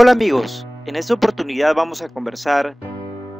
Hola amigos, en esta oportunidad vamos a conversar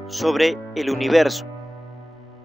sobre el universo.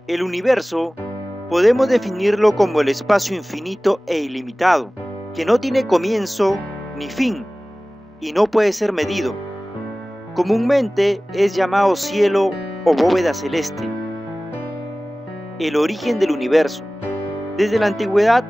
El universo podemos definirlo como el espacio infinito e ilimitado, que no tiene comienzo ni fin y no puede ser medido. Comúnmente es llamado cielo o bóveda celeste. El origen del universo. Desde la antigüedad,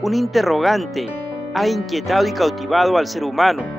un interrogante ha inquietado y cautivado al ser humano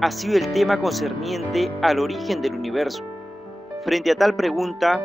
ha sido el tema concerniente al origen del universo. Frente a tal pregunta,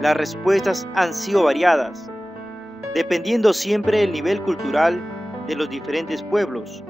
las respuestas han sido variadas, dependiendo siempre del nivel cultural de los diferentes pueblos.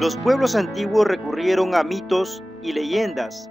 Los pueblos antiguos recurrieron a mitos y leyendas,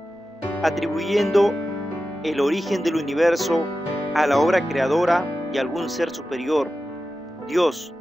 atribuyendo el origen del universo a la obra creadora de algún ser superior, Dios,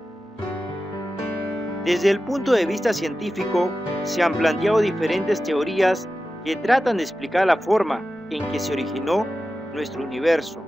desde el punto de vista científico, se han planteado diferentes teorías que tratan de explicar la forma en que se originó nuestro universo.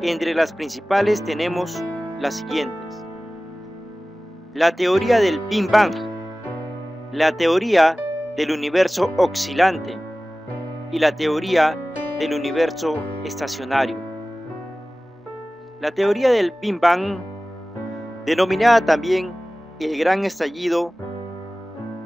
Entre las principales tenemos las siguientes. La teoría del Big Bang, la teoría del universo oscilante y la teoría del universo estacionario. La teoría del Big Bang, denominada también el gran estallido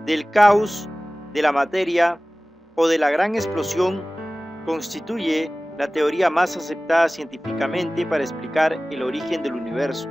del caos de la materia o de la gran explosión constituye la teoría más aceptada científicamente para explicar el origen del universo.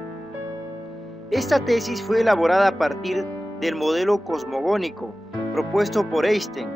Esta tesis fue elaborada a partir del modelo cosmogónico propuesto por Einstein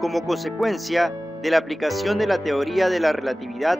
como consecuencia de la aplicación de la teoría de la relatividad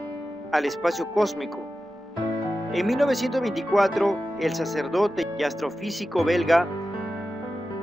al espacio cósmico en 1924, el sacerdote y astrofísico belga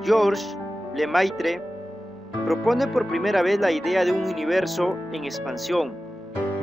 Georges Lemaitre propone por primera vez la idea de un universo en expansión.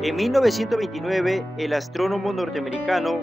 En 1929, el astrónomo norteamericano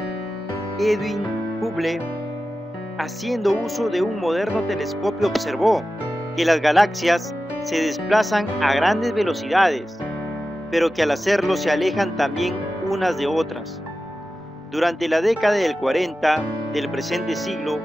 Edwin Hubble, haciendo uso de un moderno telescopio, observó que las galaxias se desplazan a grandes velocidades, pero que al hacerlo se alejan también unas de otras. Durante la década del 40 del presente siglo,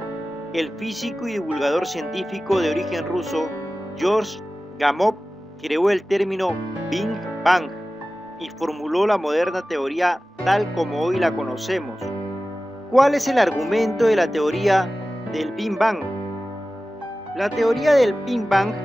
el físico y divulgador científico de origen ruso George Gamow creó el término Big Bang y formuló la moderna teoría tal como hoy la conocemos. ¿Cuál es el argumento de la teoría del Big Bang? La teoría del Big Bang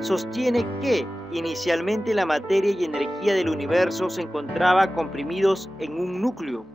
sostiene que inicialmente la materia y energía del universo se encontraba comprimidos en un núcleo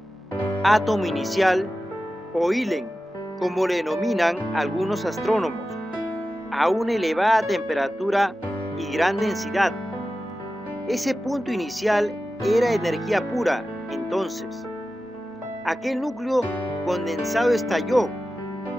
átomo inicial o ILEN, como le denominan algunos astrónomos, a una elevada temperatura y gran densidad. Ese punto inicial era energía pura, entonces. Aquel núcleo condensado estalló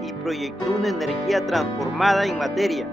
y proyectó una energía transformada en materia.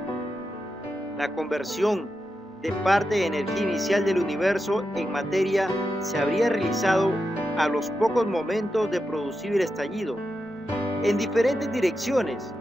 La conversión de parte de energía inicial del universo en materia se habría realizado a los pocos momentos de producir el estallido, en diferentes direcciones,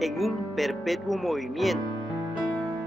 en un perpetuo movimiento.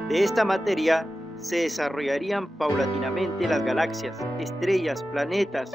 De esta materia se desarrollarían paulatinamente las galaxias, estrellas, planetas,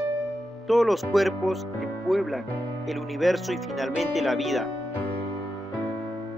todos los cuerpos que pueblan el universo y finalmente la vida.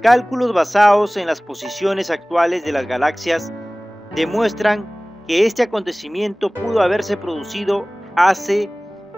Cálculos basados en las posiciones actuales de las galaxias demuestran que este acontecimiento pudo haberse producido hace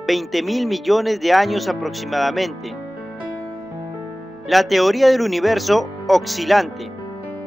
20 mil millones de años aproximadamente. La teoría del universo oscilante.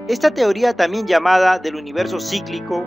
Esta teoría, también llamada del universo cíclico,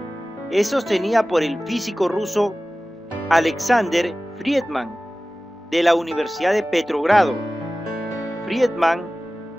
es sostenida por el físico ruso Alexander Friedman de la Universidad de Petrogrado. Friedman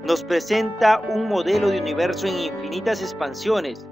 nos presenta un modelo de universo en infinitas expansiones,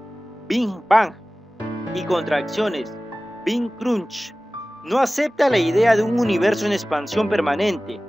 Big Bang, y contracciones, Big Crunch no acepta la idea de un universo en expansión permanente,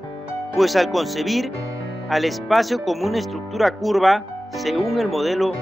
pues al concebir al espacio como una estructura curva, según el modelo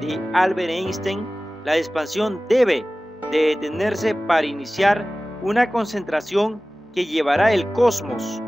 de Albert Einstein, la expansión debe de detenerse para iniciar una concentración que llevará el cosmos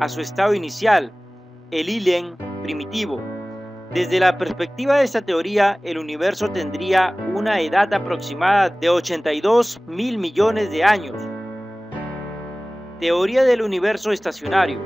a su estado inicial, el Ilen primitivo. Desde la perspectiva de esta teoría, el universo tendría una edad aproximada de 82 mil millones de años, Teoría del universo estacionario.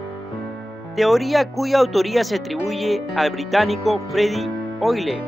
Teoría cuya autoría se atribuye al británico Freddy Hoyle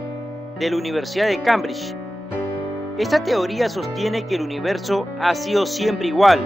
de la Universidad de Cambridge. Esta teoría sostiene que el universo ha sido siempre igual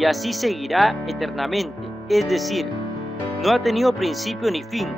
y así seguirá eternamente, es decir, no ha tenido principio ni fin.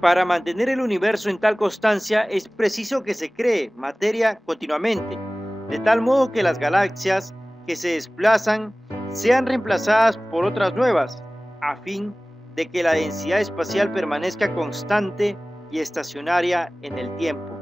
Para mantener el universo en tal constancia es preciso que se cree materia continuamente, de tal modo que las galaxias que se desplazan sean reemplazadas por otras nuevas, a fin de que la densidad espacial permanezca constante y estacionaria en el tiempo.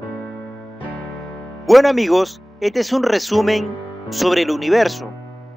Bueno amigos, este es un resumen sobre el universo.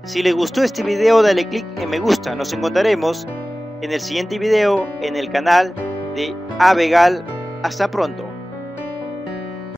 Si les gustó este video dale click en me gusta. Nos encontraremos en el siguiente video en el canal de Avegal. Hasta pronto.